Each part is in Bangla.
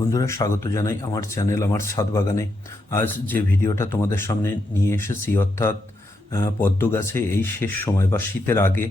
বন্ধুরা স্বাগত জানাই আমার চ্যানেল আমার ছাদ বাগানে। আজ যে ভিডিওটা তোমাদের সামনে নিয়ে এসেছি, অর্থাৎ পদ্ম গাছে এই শেষ সময় বা শীতের আগে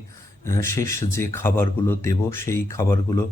শেষ যে খাবারগুলো দেব, সেই খাবারগুলো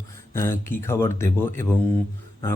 কি খাবার দেব এবং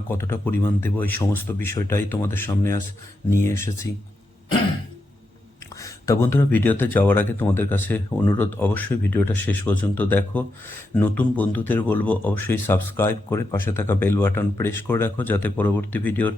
কতটা পরিমাণ দেব, এই সমস্ত বিষয়টাই তোমাদের সামনে আজ নিয়ে এসেছি। তা বন্ধুরা, ভিডিওতে যাওয়ার আগে তোমাদের কাছে অনুরোধ, অবশ্যই ভিডিওটা শেষ পর্যন্ত দেখো। নতুন বন্ধুদের বলব, অবশ্যই সাবস্ক্রাইব করে পাশে থাকা বেল বাটন প্রেস করে রাখো, যাতে পরবর্তী ভিডিওর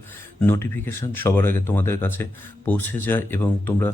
নোটিফিকেশন সবার আগে তোমাদের কাছে পৌঁছে যায় এবং তোমরা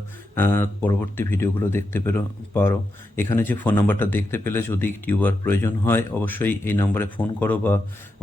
পরবর্তী ভিডিওগুলো দেখতে পেরো, পারো। এখানে যে ফোন নাম্বারটা দেখতে পেলে যদি টিউবার প্রয়োজন হয়, অবশ্যই এই নাম্বারে ফোন করো বা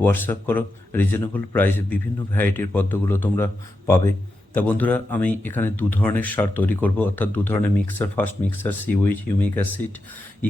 হোয়াটসঅ্যাপ করো। রিজনেবল প্রাইসে বিভিন্ন ভ্যারাইটির পদ্মগুলো তোমরা পাবে। তা বন্ধুরা, আমি এখানে দু ধরনের সার তৈরি করব। অর্থাৎ দু ধরনের mixer first mixer seaweed humic acid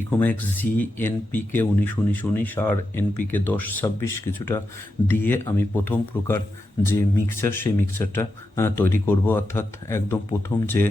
Ecomax G NPK উনিশ উনিশ উনিশ, আর এনপিকে দশ, ছাব্বিশ কিছুটা দিয়ে আমি প্রথম প্রকার যে মিক্সচার সেই মিক্সচারটা তৈরি করব। অর্থাৎ একদম প্রথম যে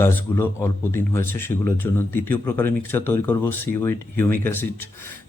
গাছগুলো অল্প দিন হয়েছে, সেগুলোর জন্য দ্বিতীয় প্রকারের মিক্সচার তৈরি করব। Seaweed humic acid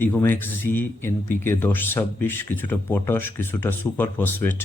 Ecomax G NPK দশ ছাব্বিশ, কিছুটা পটাশ কিছুটা সুপার ফসফেট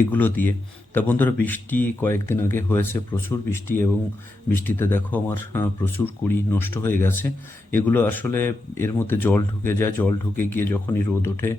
এগুলো দিয়ে। তা বন্ধুরা, বৃষ্টি কয়েকদিন আগে হয়েছে প্রচুর বৃষ্টি এবং বৃষ্টিতে দেখো আমার প্রচুর কুড়ি নষ্ট হয়ে গেছে। এগুলো আসলে এর মধ্যে জল ঢুকে যায়। জল ঢুকে গিয়ে যখনই রোদ ওঠে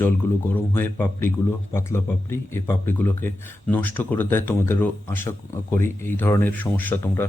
জলগুলো গরম হয়ে পাপড়িগুলো, পাতলা পাপড়ি এই পাপড়িগুলোকে নষ্ট করে দেয়, তোমাদেরও আশা করি এই ধরনের সমস্যা তোমরা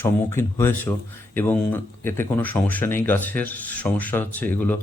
সম্মুখীন হয়েছ এবং এতে কোনো সমস্যা নেই। গাছের সমস্যা হচ্ছে এগুলো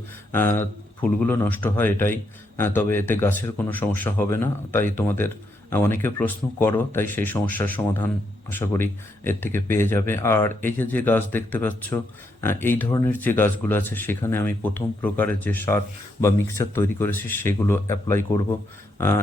ফুলগুলো নষ্ট হয় এটাই তবে এতে গাছের কোনো সমস্যা হবে না। তাই তোমাদের অনেকে প্রশ্ন করো, তাই সেই সমস্যার সমাধান আশা করি এর থেকে পেয়ে যাবে। আর এই যে যে গাছ দেখতে পাচ্ছ এই ধরনের যে গাছগুলো আছে, সেখানে আমি প্রথম প্রকারের যে সার বা মিক্সার তৈরি করেছি, সেগুলো অ্যাপ্লাই করব।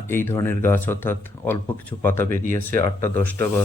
এই ধরনের গাছ অর্থাৎ অল্প কিছু পাতা বেরিয়েছে, আটটা, দশটা বা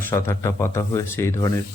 সাত, আটটা পাতা হয়েছে এই ধরনের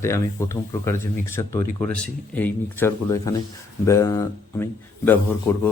তে আমি প্রথম প্রকার যে মিক্সার তৈরি করেছি, এই মিক্সচারগুলো এখানে আমি ব্যবহার করব।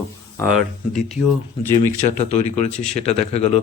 আর দ্বিতীয় যে মিক্সচারটা তৈরি করেছি, সেটা দেখা গেল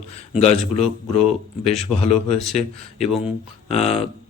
গাছগুলো গ্রো বেশ ভালো হয়েছে এবং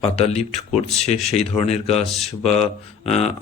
পাতা লিফট করছে। সেই ধরনের গাছ বা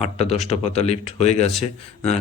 আটটা দশটা পাতা লিফট হয়ে গেছে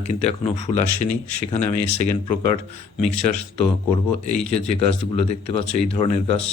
কিন্তু এখনও ফুল আসেনি। সেখানে আমি সেকেন্ড প্রকার মিক্সচার তো করব। এই যে যে গাছগুলো দেখতে পাচ্ছ, এই ধরনের গাছ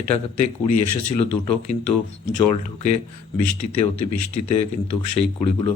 এটাতে কুড়ি এসেছিল দুটো, কিন্তু জল ঢুকে বৃষ্টিতে, অতি বৃষ্টিতে কিন্তু সেই কুড়িগুলো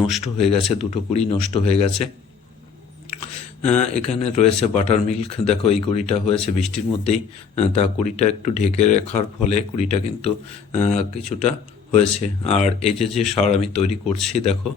নষ্ট হয়ে গেছে, দুটো কুড়ি নষ্ট হয়ে গেছে। এখানে রয়েছে বাটার মিল্ক, দেখো এই কুড়িটা হয়েছে বৃষ্টির মধ্যেই। তা কুড়িটা একটু ঢেকে রাখার ফলে কুড়িটা কিন্তু কিছুটা হয়েছে। আর এই যে যে সার আমি তৈরি করছি, দেখো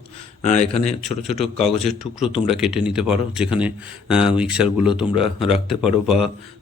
এখানে ছোট ছোট কাগজের টুকরো তোমরা কেটে নিতে পারো, যেখানে মিক্সারগুলো তোমরা রাখতে পারো বা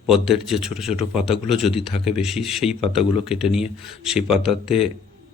পদ্মের যে ছোট ছোট পাতাগুলো যদি থাকে বেশি, সেই পাতাগুলো কেটে নিয়ে, সেই পাতাতে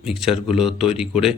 মিক্সচারগুলো তৈরি করে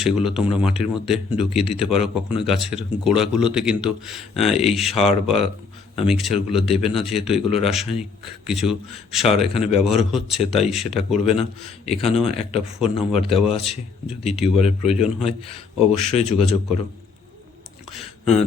সেগুলো তোমরা মাটির মধ্যে ঢুকিয়ে দিতে পারো। কখনো গাছের গোড়াগুলোতে কিন্তু এই সার বা মিক্সচারগুলো দেবে না। যেহেতু এগুলো রাসায়নিক কিছু সার এখানে ব্যবহার হচ্ছে, তাই সেটা করবে না। এখানেও একটা ফোন নাম্বার দেওয়া আছে। যদি টিউবারের প্রয়োজন হয়, অবশ্যই যোগাযোগ করো।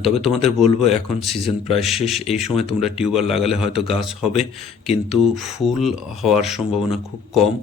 তবে তোমাদের বলব এখন সিজন প্রায় শেষ। এই সময় তোমরা টিউবার লাগালে হয়তো গাছ হবে, কিন্তু ফুল হওয়ার সম্ভাবনা খুব কম।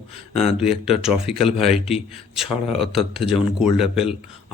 দুই একটা ট্রপিক্যাল ভ্যারাইটি ছাড়া, অর্থাৎ যেমন গোল্ড অ্যাপেল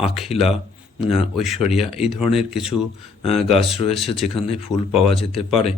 আখিলা ঐশ্বরিয়া, এই ধরনের কিছু গাছ রয়েছে যেখানে ফুল পাওয়া যেতে পারে।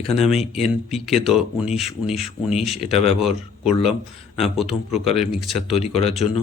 এখানে আমি এনপিকে দ উনিশ উনিশ উনিশ এটা ব্যবহার করলাম প্রথম প্রকারের মিক্সচার তৈরি করার জন্য।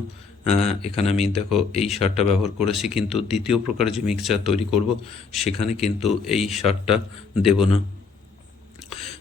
এখানে আমি দেখো এই সারটা ব্যবহার করেছি, কিন্তু দ্বিতীয় প্রকার যে মিক্সচার তৈরি করব, সেখানে কিন্তু এই সারটা দেব না।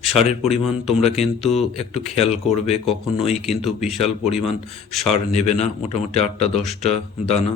সারের পরিমাণ তোমরা কিন্তু একটু খেয়াল করবে, কখনোই কিন্তু বিশাল পরিমাণ সার নেবে না, মোটামুটি আটটা দশটা দানা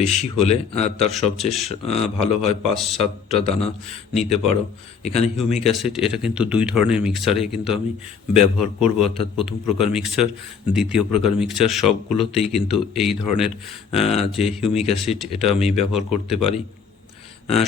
বেশি হলে তার সবচেয়ে ভালো হয় পাঁচ সাতটা দানা নিতে পারো। এখানে হিউমিক অ্যাসিড, এটা কিন্তু দুই ধরনের মিক্সারে কিন্তু আমি ব্যবহার করব, অর্থাৎ প্রথম প্রকার মিক্সচার দ্বিতীয় প্রকার মিক্সচার সবগুলোতেই কিন্তু এই ধরনের যে হিউমিক অ্যাসিড, এটা আমি ব্যবহার করতে পারি।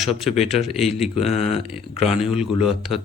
সবচেয়ে বেটার এই গ্রানিউলগুলো অর্থাৎ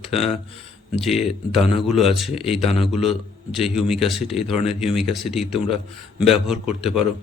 যে দানাগুলো আছে, এই দানাগুলো, যে হিউমিক অ্যাসিড এই ধরনের হিউমিক অ্যাসিডই তোমরা ব্যবহার করতে পারো।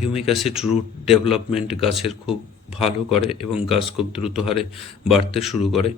হিউমিক অ্যাসিড রুট ডেভেলপমেন্ট গাছের খুব ভালো করে এবং গাছ খুব দ্রুত হারে বাড়তে শুরু করে।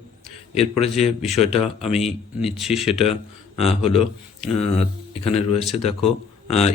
এরপরে যে বিষয়টা আমি নিচ্ছি সেটা হলো এখানে রয়েছে, দেখো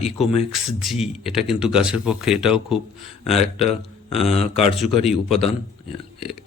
ইকোম্যাক্স জি এটা কিন্তু গাছের পক্ষে এটাও খুব একটা কার্যকারী উপাদান।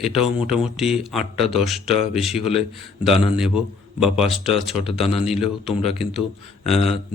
এটাও মোটামুটি আটটা, দশটা বেশি হলে দানা নেব বা পাঁচটা, ছটা দানা নিলেও তোমরা কিন্তু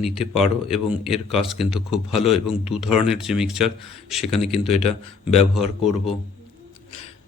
নিতে পারো এবং এর কাজ কিন্তু খুব ভালো এবং দু ধরনের যে মিক্সচার সেখানে কিন্তু এটা ব্যবহার করব।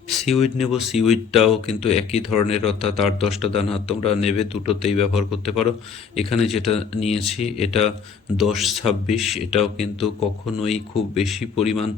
সিউইড নেব সিউইডটাও কিন্তু একই ধরনের, অর্থাৎ আট, দশটা দানা তোমরা নেবে, দুটোতেই ব্যবহার করতে পারো। এখানে যেটা নিয়েছি, এটা দশ, ছাব্বিশ, এটাও কিন্তু কখনোই খুব বেশি পরিমাণ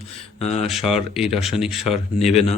সার, এই রাসায়নিক সার নেবে না।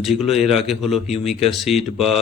যেগুলো এর আগে হলো হিউমিক অ্যাসিড বা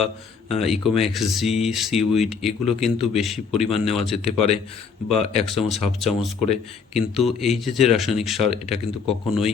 ইকোম্যাক্স জি সিউইড এগুলো কিন্তু বেশি পরিমাণ নেওয়া যেতে পারে বা এক চামচ, হাফ চামচ করে। কিন্তু এই যে যে রাসায়নিক সার, এটা কিন্তু কখনোই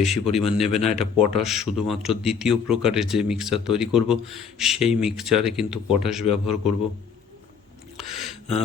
বেশি পরিমাণ নেবে না। এটা পটাশ শুধুমাত্র দ্বিতীয় প্রকারের যে মিক্সার তৈরি করব, সেই মিক্সচারে কিন্তু পটাশ ব্যবহার করব।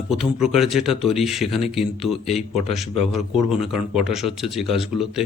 প্রথম প্রকারের যেটা তৈরি, সেখানে কিন্তু এই পটাশ ব্যবহার করব না, কারণ পটাশ হচ্ছে যে গাছগুলোতে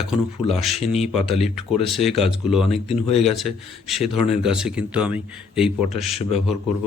এখনও ফুল আসেনি, পাতা লিফট করেছে, গাছগুলো অনেক দিন হয়ে গেছে, সে ধরনের গাছে কিন্তু আমি এই পটাশ ব্যবহার করব।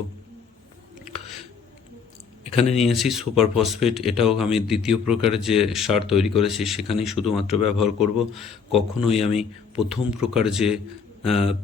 এখানে নিয়েছি সুপার ফসফেট, এটাও আমি দ্বিতীয় প্রকারের যে সার তৈরি করেছি, সেখানেই শুধুমাত্র ব্যবহার করব। কখনোই আমি প্রথম প্রকার যে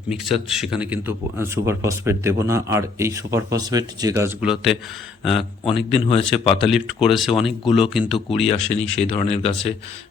মিক্সচার সেখানে কিন্তু সুপার ফসফেট দেব না। আর এই সুপার ফসফেট যে গাছগুলোতে অনেক দিন হয়েছে, পাতা লিফট করেছে, অনেকগুলো কিন্তু কুড়ি আসেনি সেই ধরনের গাছে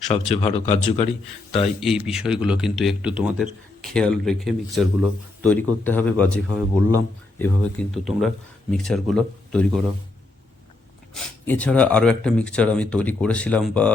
সবচেয়ে ভালো কার্যকারী। তাই এই বিষয়গুলো কিন্তু একটু তোমাদের খেয়াল রেখে মিক্সচারগুলো তৈরি করতে হবে বা যেভাবে বললাম, এভাবে কিন্তু তোমরা মিক্সচারগুলো তৈরি করো। এছাড়া আরও একটা মিক্সচার আমি তৈরি করেছিলাম বা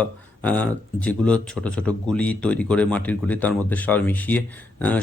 যেগুলো ছোট ছোট গুলি তৈরি করে মাটির গুলি তার মধ্যে সার মিশিয়ে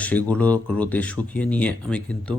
সেগুলো রোদে শুকিয়ে নিয়ে আমি কিন্তু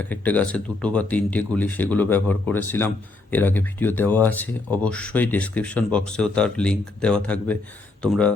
এক একটা গাছে দুটো বা তিনটে গুলি সেগুলো ব্যবহার করেছিলাম। এর আগে ভিডিও দেওয়া আছে, অবশ্যই ডেসক্রিপশন বক্সেও তার লিংক দেওয়া থাকবে। তোমরা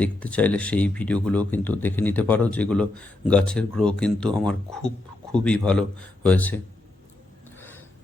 দেখতে চাইলে সেই ভিডিওগুলো কিন্তু দেখে নিতে পারো, যেগুলো গাছের গ্রো কিন্তু আমার খুব, খুবই ভালো হয়েছে।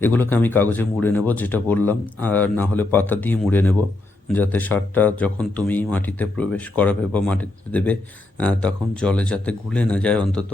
এগুলোকে আমি কাগজে মুড়ে নেব, যেটা বললাম, আর না হলে পাতা দিয়ে মুড়ে নেব। যাতে সারটা যখন তুমি মাটিতে প্রবেশ করাবে বা মাটিতে দেবে তখন জলে যাতে গুলে না যায়, অন্তত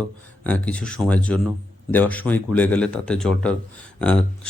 কিছু সময়ের জন্য। দেওয়ার সময় গুলে গেলে তাতে জলটা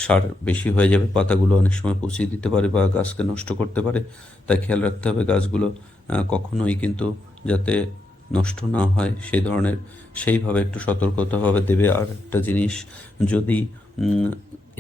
সার বেশি হয়ে যাবে। পাতাগুলো অনেক সময় পচিয়ে দিতে পারে বা গাছকে নষ্ট করতে পারে। তাই খেয়াল রাখতে হবে গাছগুলো কখনোই কিন্তু যাতে নষ্ট না হয়, সেই ধরনের সেইভাবে একটু সতর্কতাভাবে দেবে। আর একটা জিনিস, যদি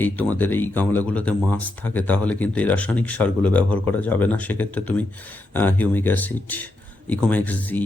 এই তোমাদের এই গামলাগুলোতে মাছ থাকে, তাহলে কিন্তু এই রাসায়নিক সারগুলো ব্যবহার করা যাবে না। সেক্ষেত্রে তুমি humic acid Ecomax G,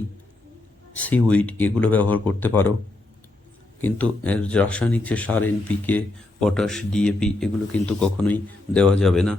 seaweed এগুলো ব্যবহার করতে পারো। কিন্তু এর রাসায়নিক যে সার, এনপিকে, পটাশ, ডিএপি এগুলো কিন্তু কখনোই দেওয়া যাবে না।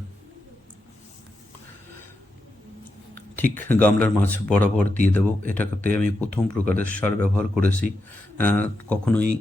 ঠিক গামলার মাছ বরাবর দিয়ে দেবো। এটাতে আমি প্রথম প্রকারের সার ব্যবহার করেছি। কখনোই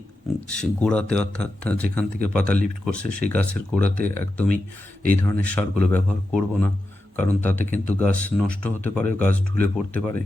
গোড়াতে অর্থাৎ যেখান থেকে পাতা লিফট করছে, সেই গাছের গোড়াতে একদমই এই ধরনের সারগুলো ব্যবহার করব না। কারণ তাতে কিন্তু গাছ নষ্ট হতে পারে, গাছ ঢুলে পড়তে পারে।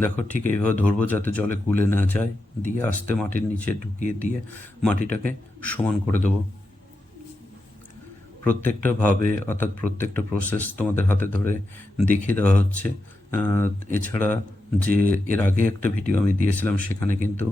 দেখো ঠিক এইভাবে ধরবো যাতে জলে গুলে না যায়। দিয়ে আস্তে মাটির নিচে ঢুকিয়ে দিয়ে মাটিটাকে সমান করে দেবো। প্রত্যেকটা ভাবে অর্থাৎ প্রত্যেকটা প্রসেস তোমাদের হাতে ধরে দেখিয়ে দেওয়া হচ্ছে। এছাড়া যে এর আগে একটা ভিডিও আমি দিয়েছিলাম, সেখানে কিন্তু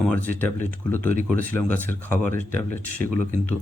আমার যে ট্যাবলেটগুলো তৈরি করেছিলাম, গাছের খাবারের ট্যাবলেট সেগুলো কিন্তু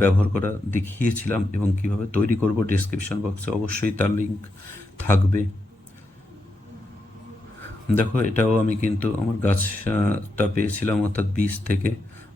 ব্যবহার করা দেখিয়েছিলাম এবং কীভাবে তৈরি করব ডিসক্রিপশন বক্সে অবশ্যই তার লিঙ্ক থাকবে। দেখো, এটাও আমি কিন্তু আমার গাছটা পেয়েছিলাম অর্থাৎ বীজ থেকে।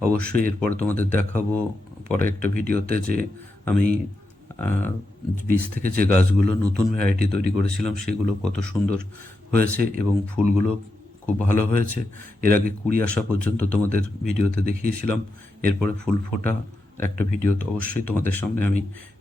অবশ্যই এরপরে তোমাদের দেখাবো পরে একটা ভিডিওতে যে আমি বীজ থেকে যে গাছগুলো নতুন ভ্যারাইটি তৈরি করেছিলাম, সেগুলো কত সুন্দর হয়েছে এবং ফুলগুলো খুব ভালো হয়েছে। এর আগে কুড়ি আসা পর্যন্ত তোমাদের ভিডিওতে দেখিয়েছিলাম। এরপরে ফুল ফোটা একটা ভিডিও তো অবশ্যই তোমাদের সামনে আমি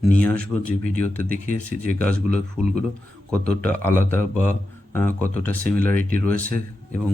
নিয়ে আসব। যে ভিডিওতে দেখিয়েছি যে গাছগুলোর ফুলগুলো কতটা আলাদা বা কতটা সিমিলারিটি রয়েছে এবং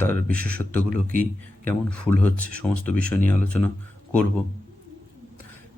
তার বিশেষত্বগুলো কি, কেমন ফুল হচ্ছে, সমস্ত বিষয় নিয়ে আলোচনা করব।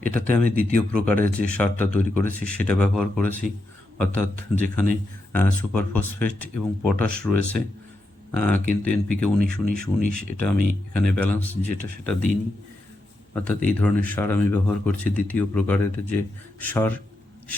এটাতে আমি দ্বিতীয় প্রকারের যে সারটা তৈরি করেছি, সেটা ব্যবহার করেছি। অর্থাৎ যেখানে সুপার ফসফেট এবং পটাশ রয়েছে কিন্তু এনপিকে উনিশ উনিশ উনিশ, এটা আমি এখানে ব্যালেন্স যেটা সেটা দিইনি। অর্থাৎ এই ধরনের সার আমি ব্যবহার করছি দ্বিতীয় প্রকারের যে সার,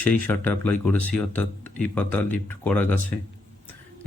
সেই সারটা অ্যাপ্লাই করেছি। অর্থাৎ এই পাতা লিফট করা গাছে।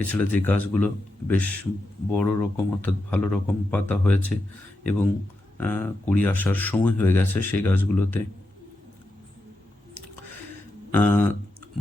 এছাড়া যে গাছগুলো বেশ বড় রকম, অর্থাৎ ভালো রকম পাতা হয়েছে এবং কুড়ি আসার সময় হয়ে গেছে সেই গাছগুলোতে।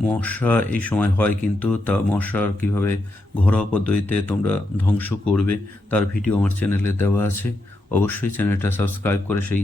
মশা এই সময় হয় কিন্তু তা মশার কীভাবে ঘরোয়া পদ্ধতিতে তোমরা ধ্বংস করবে তার ভিডিও আমার চ্যানেলে দেওয়া আছে। অবশ্যই চ্যানেলটা সাবস্ক্রাইব করে সেই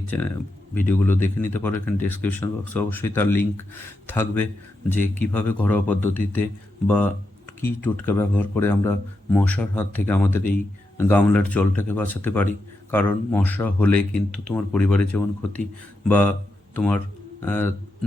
ভিডিওগুলো দেখে নিতে পারো। এখানে ডিসক্রিপশন বক্সে অবশ্যই তার লিংক থাকবে যে কীভাবে ঘরোয়া পদ্ধতিতে বা কী টোটকা ব্যবহার করে আমরা মশার হাত থেকে আমাদের এই গামলার জলটাকে বাঁচাতে পারি। কারণ মশা হলে কিন্তু তোমার পরিবারে যেমন ক্ষতি বা তোমার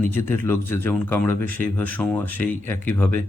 নিজেদের লোক যে যেমন কামড়াবে সেইভাবে সময় সেই একইভাবে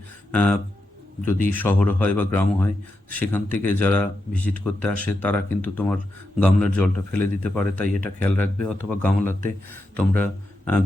যদি শহর হয় বা গ্রাম হয়, সেখান থেকে যারা ভিজিট করতে আসে তারা কিন্তু তোমার গামলার জলটা ফেলে দিতে পারে। তাই এটা খেয়াল রাখবে। অথবা গামলাতে তোমরা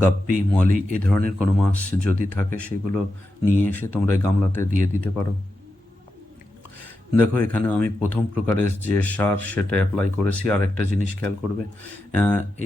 গাপ্পি, মলি এ ধরনের কোনো মাছ যদি থাকে সেগুলো নিয়ে এসে তোমরা গামলাতে দিয়ে দিতে পারো। দেখো, এখানে আমি প্রথম প্রকারের যে সার সেটা অ্যাপ্লাই করেছি আর একটা জিনিস খেয়াল করবে।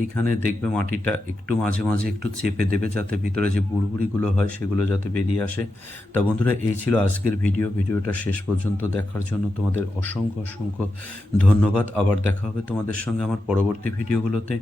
এইখানে দেখবে মাটিটা একটু মাঝে মাঝে একটু চেপে দেবে যাতে ভিতরে যে বুড়বুড়িগুলো হয় সেগুলো যাতে বেরিয়ে আসে। তা বন্ধুরা, এই ছিল আজকের ভিডিও। ভিডিওটা শেষ পর্যন্ত দেখার জন্য তোমাদের অসংখ্য অসংখ্য ধন্যবাদ। আবার দেখা হবে তোমাদের সঙ্গে আমার পরবর্তী ভিডিওগুলোতে।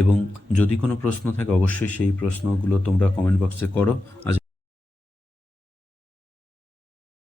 এবং যদি কোনো প্রশ্ন থাকে, অবশ্যই সেই প্রশ্নগুলো তোমরা কমেন্ট বক্সে করো। আজ